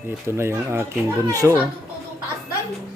Ito na yung aking bunso. oh.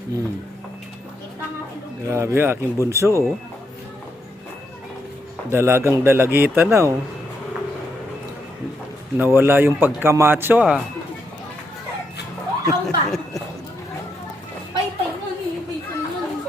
Hmm. Grabe yung aking bunso. Oh. Dalagang dalagita na. Oh. Nawala yung pagkamacho ah. Pay-pay mo, hihipay ko naman.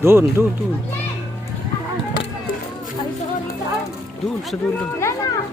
Doon, doon, doon. Doon sa dulo. Lala!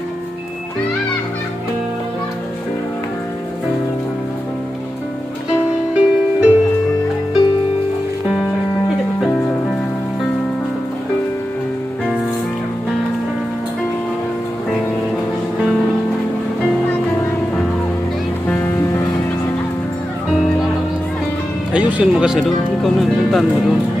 Ayusin mo kasi doon. Ikaw na, puntahan mo doon.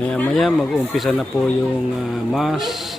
Maya maya mag-uumpisa na po yung ah, mass.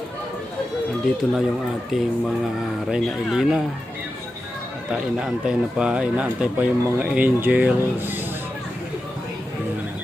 Nandito na yung ating mga Reyna Elena. At ah, inaantay na pa, inaantay pa yung mga angels. Ayan.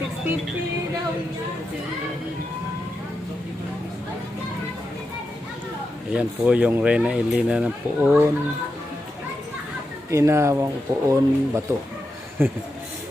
650 daw Ayan po yung Reyna Elena ng Puon. Inawang Puon Bato.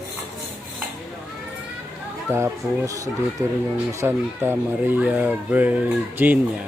Tapos dito rin yung Santa Maria Virginia.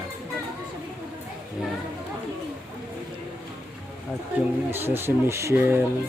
Ayan. At yung isa si Michelle.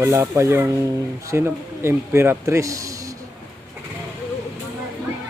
Wala pa yung sino Imperatrice.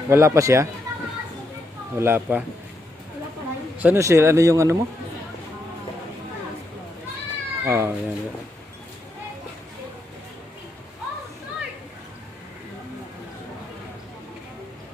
Wala pa siya? Wala pa. Saan siya? Ano yung ano mo? Oh, yan. yan.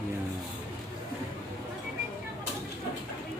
Yan.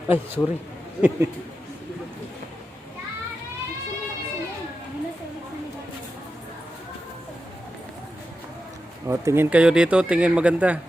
Ay, sorry. oh, tingin kayo dito, tingin maganda.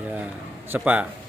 Yan. Isa pa.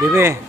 Bebe.